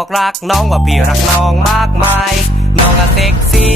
อกรักน้องว่าพี่รักน้องมากมาย น้องอะเซ็กซี่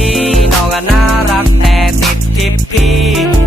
น้องอะน่ารักแต่ติดทิปพี่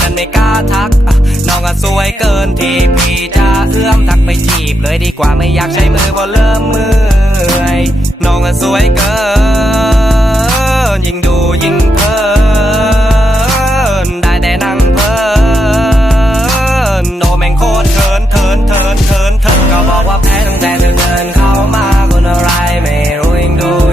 นั่นไม่กล้าทัก น้องอะสวยเกินที่พี่จะเอื้อมทักไปจีบเลยดีกว่าไม่อยากใช้มือเพราะเริ่มเมื่อย น้องอะสวยเกิน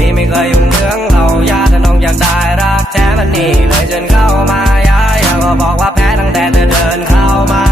ที่ไม่เคยยุ่งเรื่องเราญาติน้องอยากได้รักแท้มันนี่เลยจนเข้ามายาอยาก็บอกว่าแพ้ตั้งแต่เธอเดินเข้ามา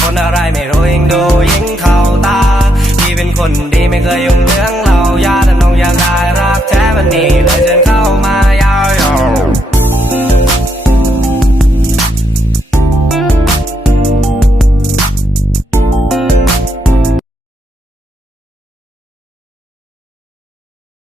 คนอะไรไม่รู้ยิ่งดูยิ่งเข้าตาที่เป็นคนดีไม่เคยยุ่งเรื่องเราญาติน้องอยากได้รักแท้มันนี่เลยจน